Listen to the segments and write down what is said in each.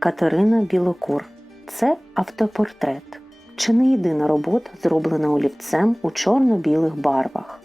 Катерина Білокур. Це автопортрет. Чи не єдина робота, зроблена олівцем у чорно-білих барвах.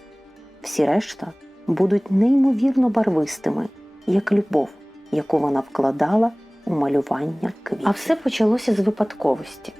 Всі решта будуть неймовірно барвистими, як любов, яку вона вкладала у малювання квітів. А все почалося з випадковості.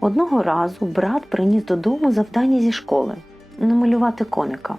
Одного разу брат приніс додому завдання зі школи намалювати коника.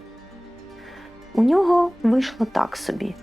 У нього вийшло так собі,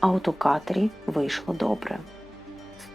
а от у Катрі вийшло добре.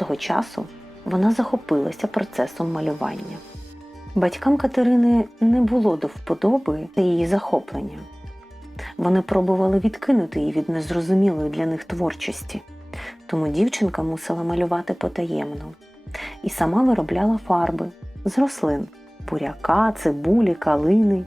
Того часу вона захопилася процесом малювання. Батькам Катерини не було до вподоби її захоплення. Вони пробували відкинути її від незрозумілої для них творчості, тому дівчинка мусила малювати потаємно і сама виробляла фарби з рослин буряка, цибулі, калини,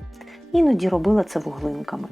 іноді робила це вуглинками,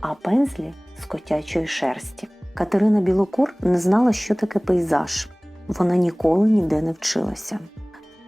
а пензлі з котячої шерсті. Катерина Білокур не знала, що таке пейзаж. Вона ніколи ніде не вчилася.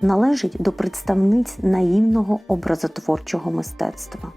Належить до представниць наївного образотворчого мистецтва,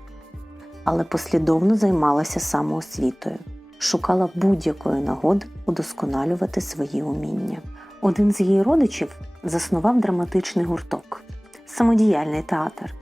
але послідовно займалася самоосвітою, шукала будь-якої нагоди удосконалювати свої уміння. Один з її родичів заснував драматичний гурток, самодіяльний театр,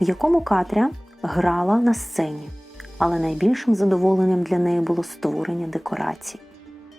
в якому Катря грала на сцені, але найбільшим задоволенням для неї було створення декорацій.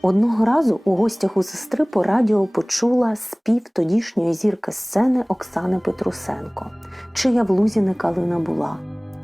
Одного разу у гостях у сестри по радіо почула спів тодішньої зірки сцени Оксани Петрусенко, чия в лузі не калина була.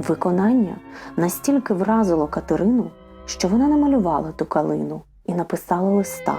Виконання настільки вразило Катерину, що вона намалювала ту калину і написала листа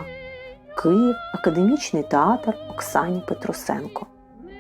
Київ, академічний театр Оксані Петрусенко.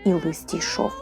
І лист йшов.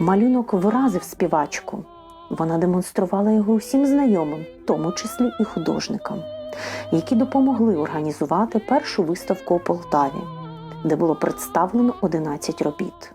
Малюнок вразив співачку. Вона демонструвала його усім знайомим, в тому числі і художникам, які допомогли організувати першу виставку у Полтаві, де було представлено 11 робіт.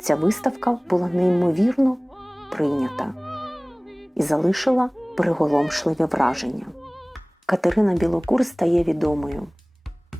Ця виставка була неймовірно прийнята і залишила приголомшливе враження. Катерина Білокур стає відомою.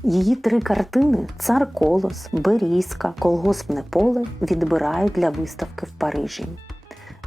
Її три картини Цар Колос, Берізка, Колгоспне поле відбирають для виставки в Парижі,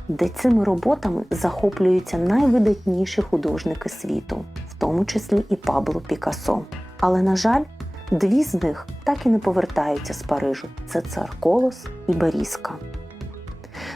де цими роботами захоплюються найвидатніші художники світу, тому числі і Пабло Пікассо. Але, на жаль, дві з них так і не повертаються з Парижу: це Цар Колос і Берізка.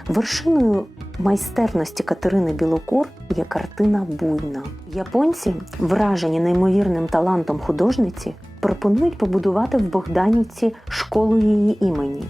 Вершиною майстерності Катерини Білокур є картина Буйна. Японці, вражені неймовірним талантом художниці, пропонують побудувати в Богданівці школу її імені.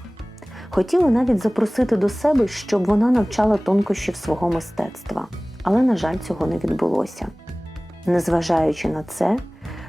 Хотіли навіть запросити до себе, щоб вона навчала тонкощів свого мистецтва, але, на жаль, цього не відбулося. Незважаючи на це,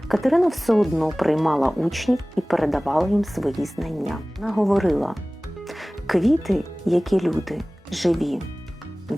Катерина все одно приймала учнів і передавала їм свої знання. Вона говорила: квіти, які люди, живі.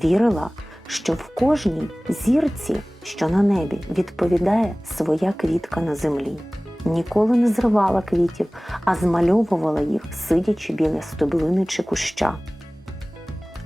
Вірила, що в кожній зірці, що на небі, відповідає своя квітка на землі. Ніколи не зривала квітів, а змальовувала їх, сидячи біля стеблини чи куща.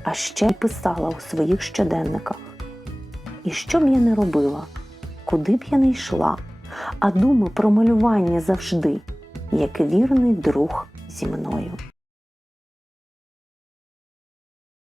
А ще писала у своїх щоденниках. І що б я не робила, куди б я не йшла, а думи про малювання завжди, як вірний друг зі мною.